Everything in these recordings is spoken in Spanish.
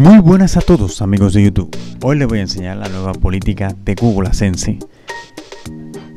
Muy buenas a todos amigos de YouTube. Hoy les voy a enseñar la nueva política de Google AdSense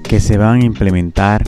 que se van a implementar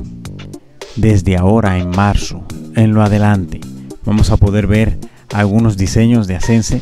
desde ahora en marzo. En lo adelante vamos a poder ver algunos diseños de AdSense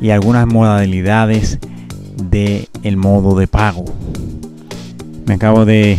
y algunas modalidades de el modo de pago. Me acabo de,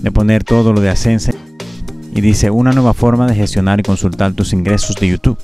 de poner todo lo de AdSense y dice una nueva forma de gestionar y consultar tus ingresos de YouTube.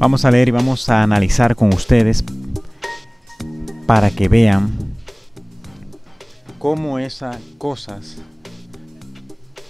Vamos a leer y vamos a analizar con ustedes para que vean cómo esas cosas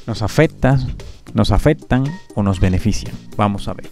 nos afectan, nos afectan o nos benefician. Vamos a ver.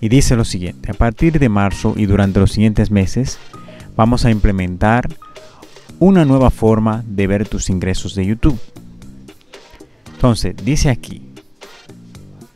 Y dice lo siguiente, a partir de marzo y durante los siguientes meses vamos a implementar una nueva forma de ver tus ingresos de YouTube. Entonces, dice aquí,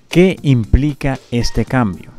¿qué implica este cambio?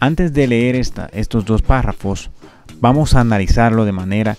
Antes de leer estos dos párrafos, vamos a analizarlo de manera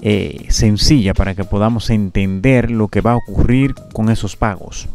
eh, sencilla para que podamos entender lo que va a ocurrir con esos pagos.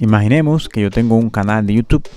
Imaginemos que yo tengo un canal de YouTube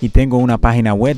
y tengo una página web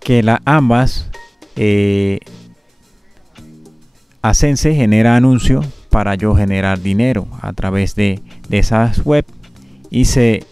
que la ambas eh, Asense genera anuncios para yo generar dinero a través de, de esas web y se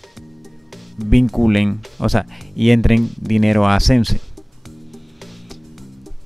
vinculen, o sea, y entren dinero a Sense.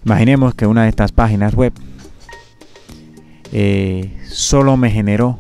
Imaginemos que una de estas páginas web eh, solo me generó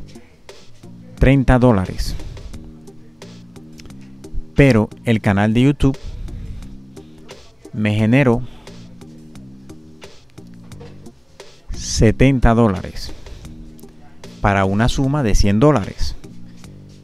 30 dólares. Pero el canal de YouTube me generó 70 dólares para una suma de 100 dólares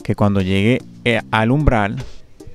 que cuando llegue eh, al umbral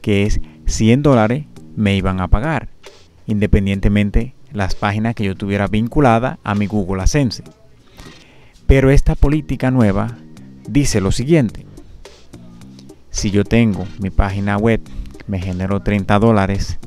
que es 100 dólares me iban a pagar, independientemente las páginas que yo tuviera vinculada a mi Google AdSense. Pero esta política nueva dice lo siguiente. Si yo tengo mi página web, me generó 30 dólares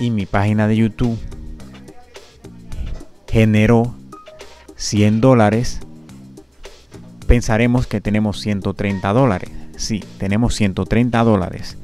y mi página de YouTube generó 100 dólares, pensaremos que tenemos 130 dólares. Sí, tenemos 130 dólares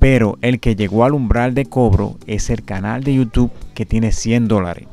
pero el que llegó al umbral de cobro es el canal de YouTube que tiene 100 dólares.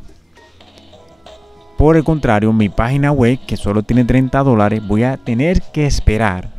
Por el contrario, mi página web que solo tiene 30 dólares, voy a tener que esperar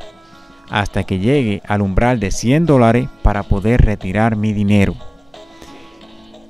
hasta que llegue al umbral de 100 dólares para poder retirar mi dinero.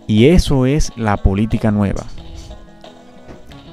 Y eso es la política nueva.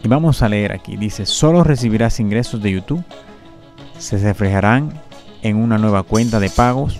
Y vamos a leer aquí. Dice, solo recibirás ingresos de YouTube. Se reflejarán en una nueva cuenta de pagos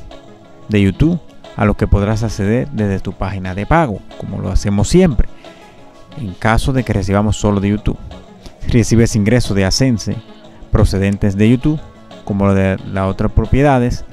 de YouTube a lo que podrás acceder desde tu página de pago, como lo hacemos siempre, en caso de que recibamos solo de YouTube. Recibes ingresos de Ascense procedentes de YouTube, como lo de las otras propiedades,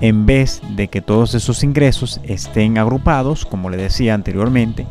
en vez de que todos esos ingresos estén agrupados, como le decía anteriormente,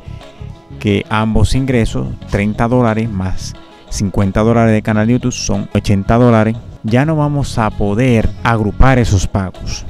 que ambos ingresos, 30 dólares más 50 dólares de canal de YouTube, son 80 dólares, ya no vamos a poder agrupar esos pagos.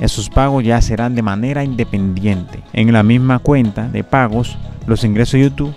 Esos pagos ya serán de manera independiente. En la misma cuenta de pagos, los ingresos de YouTube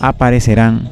aparecerán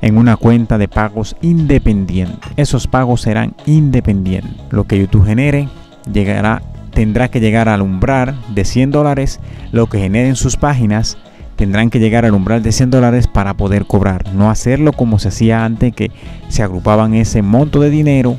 en una cuenta de pagos independiente. Esos pagos serán independientes. Lo que YouTube genere llegará, tendrá que llegar al umbral de 100 dólares. Lo que generen sus páginas tendrán que llegar al umbral de 100 dólares para poder cobrar. No hacerlo como se hacía antes, que se agrupaban ese monto de dinero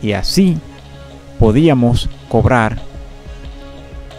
y así podíamos cobrar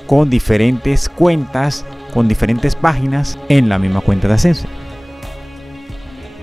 con diferentes cuentas, con diferentes páginas en la misma cuenta de ascenso.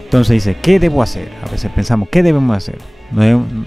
Entonces dice, ¿qué debo hacer? A veces pensamos, ¿qué debemos hacer?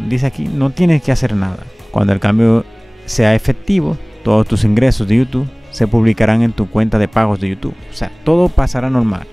dice aquí, no tienes que hacer nada. Cuando el cambio sea efectivo, todos tus ingresos de YouTube se publicarán en tu cuenta de pagos de YouTube. O sea, todo pasará normal.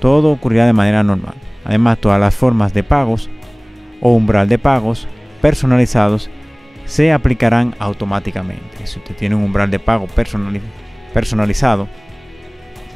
Todo ocurrirá de manera normal. Además, todas las formas de pagos o umbral de pagos personalizados se aplicarán automáticamente. Si usted tiene un umbral de pago personalizado,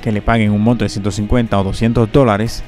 que le paguen un monto de 150 o 200 dólares,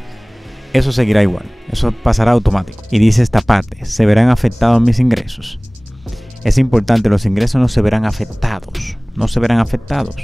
eso seguirá igual. Eso pasará automático. Y dice esta parte, se verán afectados mis ingresos. Es importante, los ingresos no se verán afectados. No se verán afectados.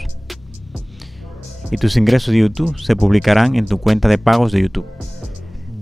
Y tus ingresos de YouTube se publicarán en tu cuenta de pagos de YouTube.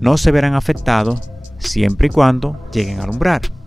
No se verán afectados siempre y cuando lleguen al umbral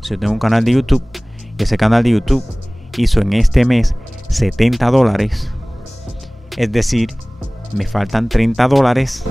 si yo tengo un canal de YouTube ese canal de YouTube hizo en este mes 70 dólares. Es decir, me faltan 30 dólares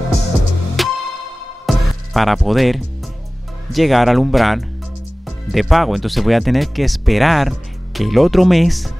para poder llegar al umbral de pago. Entonces voy a tener que esperar que el otro mes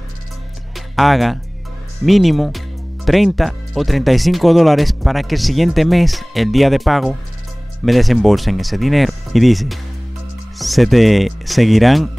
haga mínimo 30 o 35 dólares para que el siguiente mes, el día de pago, me desembolsen ese dinero. Y dice, se te seguirán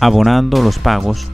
abonando los pagos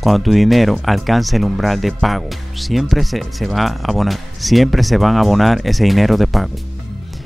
cuando tu dinero alcance el umbral de pago. Siempre se, se, va a abonar. Siempre se van a abonar ese dinero de pago.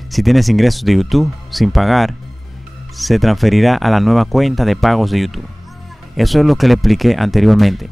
Si tienes ingresos de YouTube sin pagar, se transferirá a la nueva cuenta de pagos de YouTube. Eso es lo que le expliqué anteriormente.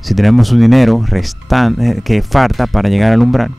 Si tenemos un dinero restante que falta para llegar al umbral,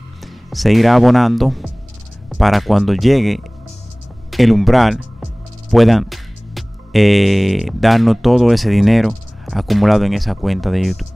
se irá abonando para cuando llegue el umbral puedan eh, darnos todo ese dinero acumulado en esa cuenta de YouTube.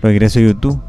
Los ingresos de YouTube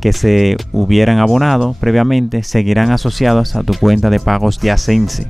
que se hubieran abonado previamente seguirán asociados a tu cuenta de pagos de Asense.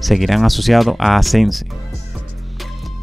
Seguirán asociados a Asense.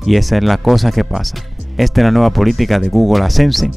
Y esa es la cosa que pasa. Esta es la nueva política de Google Asense.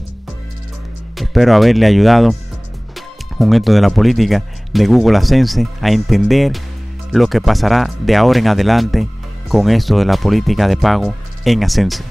Espero haberle ayudado con esto de la política de Google Asense a entender lo que pasará de ahora en adelante con esto de la política de pago en Asense.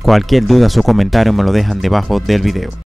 Cualquier duda o comentario me lo dejan debajo del video.